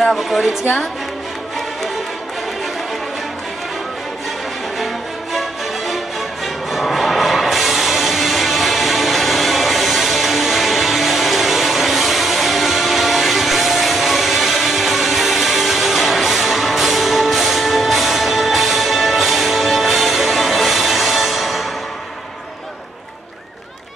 Μπράβο, κορίτσια.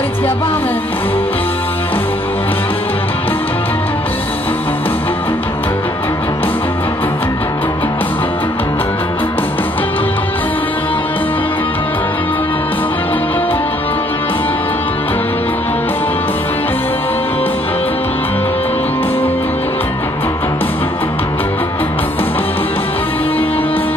Maurizio Abao.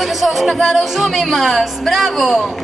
Profesor Sławska Kataro Zumimas. Brawo!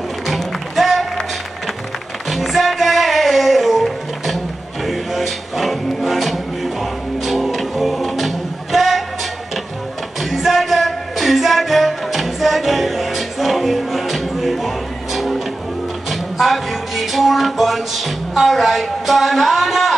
A beautiful bunch, a ripe banana.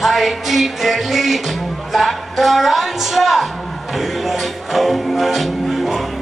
High tea, go. A beautiful bunch, a ripe banana. I eat deadly black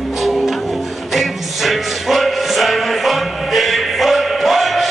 tarantula. It's Six foot, seven foot, eight foot punch.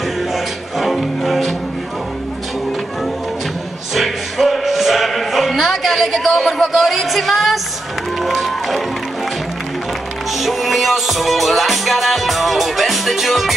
Daylight come and we want to go. Six foot, seven foot. Να καλέ και το όμορφο κορίτσι μας. Show me your soul, I gotta know. Bet that you're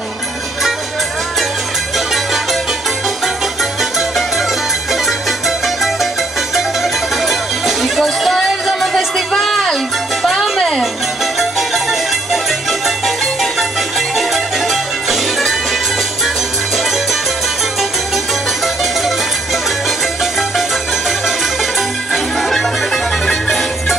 one.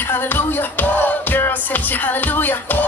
You hallelujah. Girl, said you hallelujah.